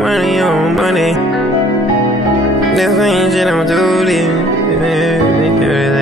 Monday. This ain't shit, I'ma.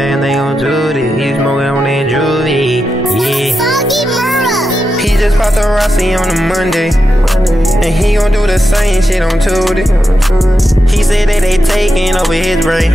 And they gon' do this. He smoking on that juvie. Yeah. He just popped the Rossi on a Monday. And he gon' do the same shit on Tuesday. He said that they taking over his brain.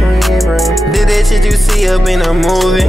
Did that shit you see up in a movie.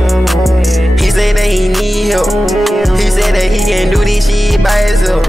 He said that he need help. He said that he can't do this shit by himself.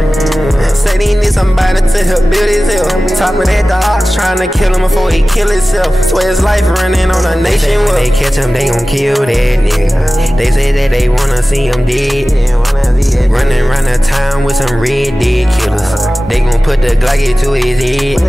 Said he need somebody to help build his health. Top of that, the ox trying to kill him before he kill himself. Swear his life running on a nation. When they catch him, they gon' kill that nigga. They say that they wanna see him dead. Running around the town with some red dead killers. They gon' put the Glocky to his head.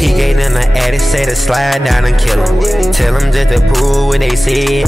He gave them the addict, say to slide down and kill him. Tell him just to prove what they said.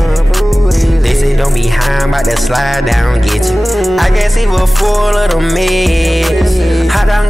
They said don't be high, I'm about to slide down, get you. I guess he was full of the meds.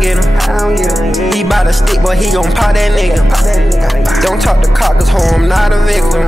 Get him? He bout to stick, but he gon' pop that nigga. Don't talk to cop, cause ho, I'm not a victim.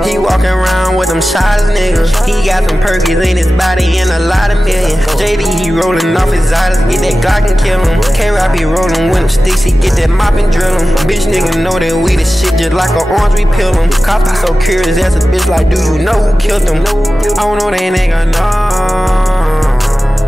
He walking around with them shots, niggas. He got some perkies in his body and a lot of millions. JD, he rolling off his eyes, get that Glock and kill him. K-Rap, he rolling with them sticks, he get that mop and drill him. Bitch nigga know that we the shit just like an orange, we peel him. Cops be so curious, that's a bitch like, do you know who killed him? I don't know that nigga, no.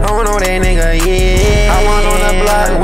I don't know that nigga, yeah.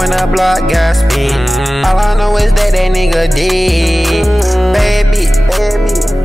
When the block got spin. Mm-hmm. All I know is that that nigga dead. Mm-hmm. Baby,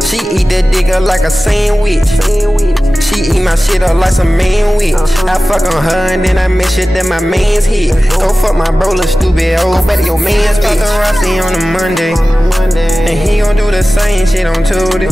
she eat the dick up like a sandwich. She eat my shit up like some man witch. Uh-huh. I fuck on her and then I make shit that my man's hit. Uh-huh. Go fuck my bro, little stupid old. Bet your man's bitch. the Rossi on a Monday. And he gon' do the same shit on Tuesday.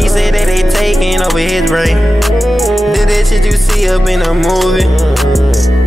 He said that they taking over his brain. Mm-hmm. Did that shit you see up in a movie.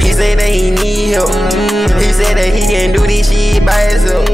He said that he need help. He said that he can't do this shit by himself.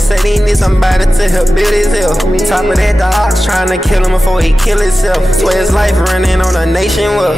Said he need somebody to help build his health. Top of that, the ox trying to kill him before he kill himself. Swear his life running on a nation wealth.